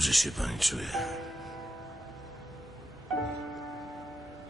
Dobrze się pani czuje.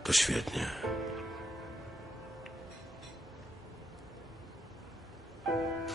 To świetnie.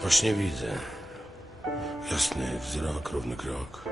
Właśnie widzę. Jasny wzrok, równy krok.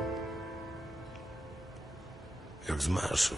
Jak z marszu.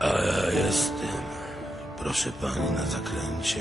A ja jestem, proszę pani, na zakręcie.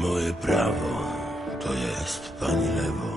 Moje prawo to jest pani lewo.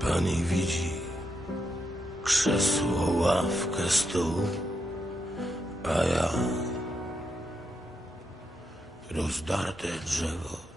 Pani widzi krzesło, ławkę, stół, a ja rozdarte drzewo.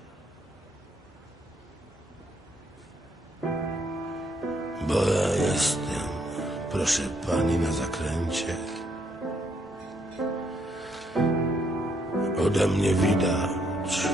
Proszę pani, na zakręcie. Ode mnie widać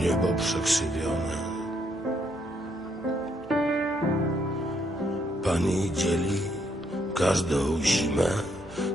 niebo przekrzywione. Pani dzieli każdą zimę,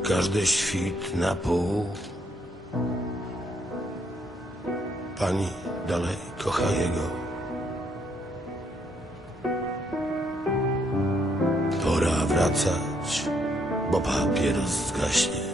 każdy świt na pół. Pani dalej kocha jego. Wracać, bo papieros zgaśnie.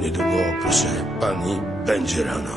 Niedługo, proszę pani, będzie rano.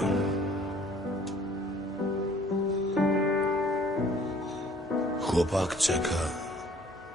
Chłopak czeka.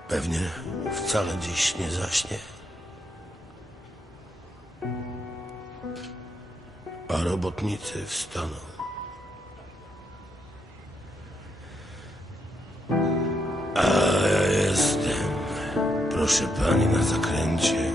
Pewnie wcale dziś nie zaśnie. A robotnicy wstaną. Proszę pani, na zakręcie.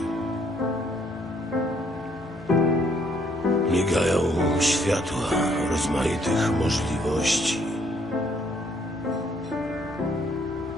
Migają światła rozmaitych możliwości.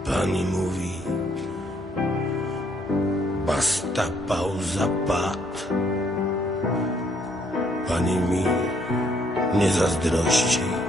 Pani mówi, basta pauza pad. Pani mi nie zazdrości.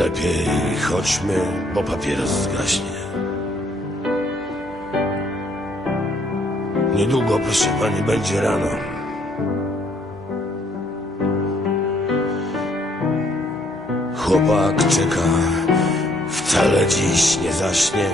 Lepiej chodźmy, bo papieros zgaśnie. Niedługo, proszę pani, będzie rano. Chłopak czeka, wcale dziś nie zaśnie.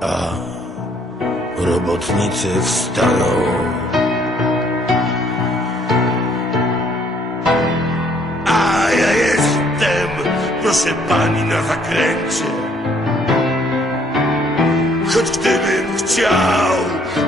A robotnicy wstaną. Proszę pani, na zakręcie. Choć gdybym chciał,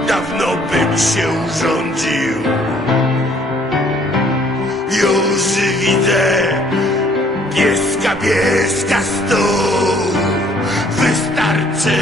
dawno bym się urządził. Już widzę pieska, pieska stół. Wystarczy,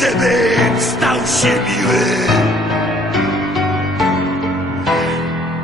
żeby stał się miły.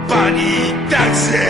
Pani także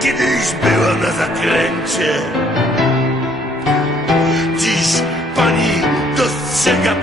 kiedyś była na zakręcie.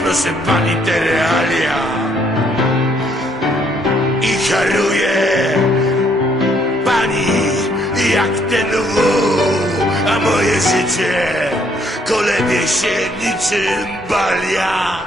Proszę pani, te realia i haruje pani jak ten wół, a moje życie kolebie się niczym balia.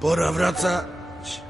Pora wracać,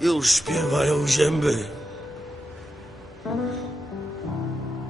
już śpiewają zęby.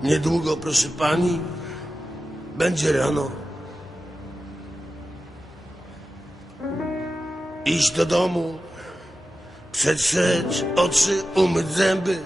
Niedługo, proszę pani, będzie rano. Iść do domu, przetrzeć oczy, umyć zęby.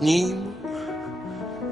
Nim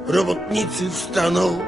robotnicy wstaną,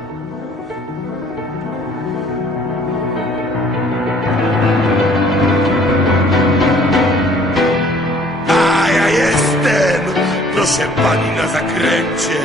a ja jestem, proszę pani, na zakręcie.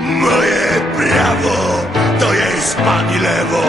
Moje prawo pani lewo.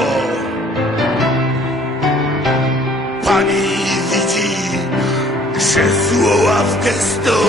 Pani widzi, że zło w gestu,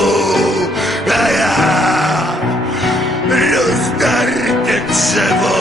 a ja rozdarte drzewo.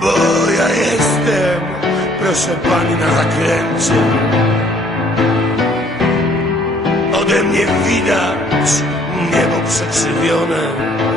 Bo ja jestem, proszę pani, na zakręcie. Ode mnie widać niebo przekrzywione.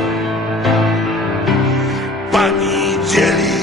Dzieli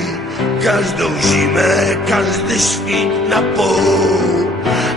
każdą zimę, każdy świt na pół.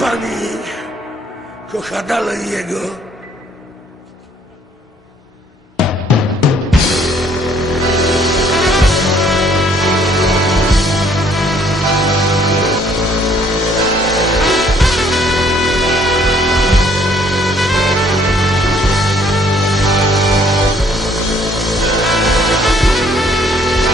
Pani kocha dalej jego